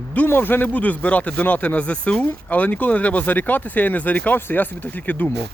Думав, вже не буду збирати донати на ЗСУ, але ніколи не треба зарікатися, я не зарікався, я собі так тільки думав.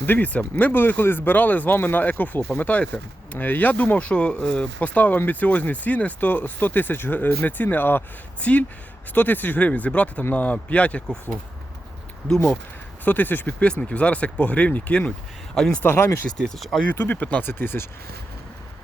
Дивіться, ми були коли збирали з вами на Екофло, пам'ятаєте? Е, Я думав, що е, поставив амбіціозні ціни 100 100 тисяч е, не ціни, а ціль 100 тисяч гривень зібрати там на 5 Екофло. Думав, 100 тисяч підписників, зараз як по гривні кинуть, а в інстаграмі 6 тисяч, а в Ютубі 15 тисяч.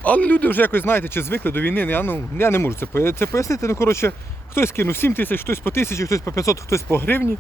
Але люди вже якось, знаєте, чи звикли до війни, я, ну, я не можу це, це пояснити. Ну, коротше, хтось кинув 7 тисяч, хтось по тисячі, хтось по 500, хтось по гривні.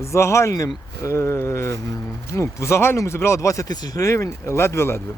Загальним, е, ну, в загальному зібрали 20 тисяч гривень ледве-ледве.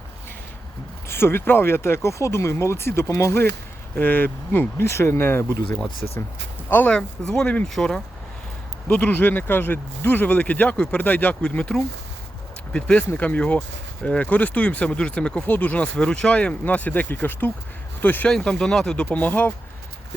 Все, відправив я те кофло, думаю, молодці, допомогли. Е, ну, більше не буду займатися цим. Але дзвонив він вчора до дружини, каже, дуже велике дякую, передай дякую Дмитру, підписникам його. Е, Користуємося ми дуже цим екофло, дуже нас виручає. У нас є декілька штук. Хтось ще їм там донатив, допомагав.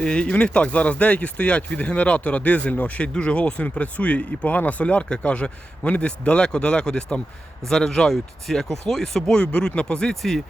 Е, І в них так, зараз деякі стоять від генератора дизельного, ще й дуже голосно він працює, і погана солярка каже, вони десь далеко-далеко десь там заряджають ці екофло і з собою беруть на позиції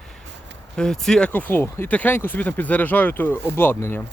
е, ці екофло і тихенько собі там підзаряджають обладнання.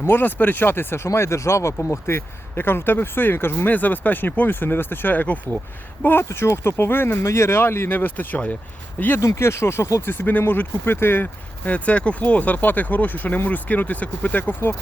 Можна сперечатися, що має держава допомогти. Я кажу, в тебе все є. Він каже, ми забезпечені повністю, не вистачає екофло. Багато чого хто повинен, але є реалії, не вистачає. Є думки, що, що хлопці собі не можуть купити е, це екофло, зарплати хороші, що не можуть скинутися купити екофло.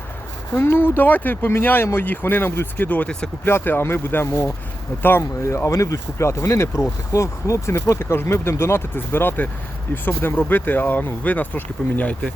Ну, давайте поміняємо їх, вони нам будуть скидуватися, купляти, а ми будемо там, е, а вони будуть купляти. Вони не проти. Хлопці не проти, кажуть, ми будемо донатити, збирати і все будемо робити, а ну, ви нас трошки поміняйте.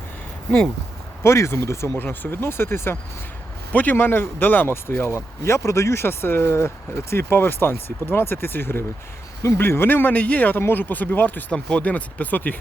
Ну, по-різному до цього можна все відноситися. Потім в мене дилема стояла. Я продаю зараз е, ці паверстанції по 12 тисяч гривень. Ну, блін, вони в мене є, я там можу по собі вартості там, по 11 500 їх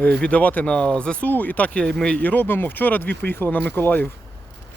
е, віддавати на ЗСУ. І так ми і робимо. Вчора дві поїхали на Миколаїв.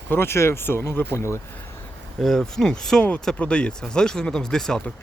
Коротше, все, ну ви поняли. Е, ну, все це продається. Залишилось ми там з десяток.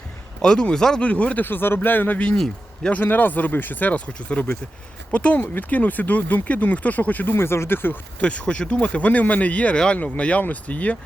Але думаю, зараз будуть говорити, що заробляю на війні. Я вже не раз заробив, ще цей раз хочу заробити. Потім відкинув ду- думки, думаю, хто що хоче думає, завжди хтось хоче думати. Вони в мене є, реально в наявності є.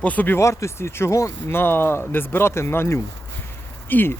По собі вартості, чого на, не збирати на ню. І,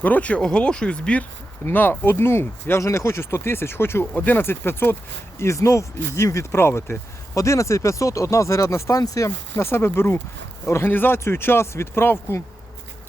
коротше, оголошую збір на одну, я вже не хочу 100 тисяч, хочу 11 500 і знов їм відправити. 11 500, одна зарядна станція. На себе беру організацію, час, відправку.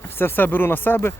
Все все беру на себе.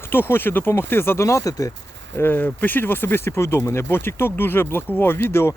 Хто хоче допомогти задонатити, е, пишіть в особисті повідомлення, бо TikTok дуже блокував відео,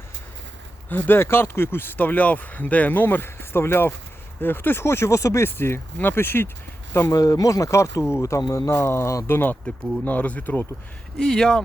де картку якусь вставляв, де номер вставляв. Е, Хтось хоче в особисті, напишіть, там е, можна карту там, на донат, типу, на розвітроту. І я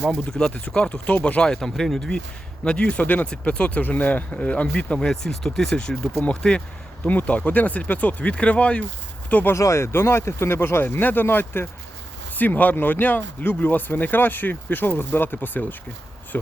вам буду кидати цю карту, хто бажає там гривню дві. Надіюся, 11 500 це вже не амбітна моя ціль 100 тисяч допомогти. Тому так, 11 500 відкриваю. Хто бажає, донайте, хто не бажає, не донайте. Всім гарного дня, люблю вас ви найкращі. Пішов розбирати посилочки. Все.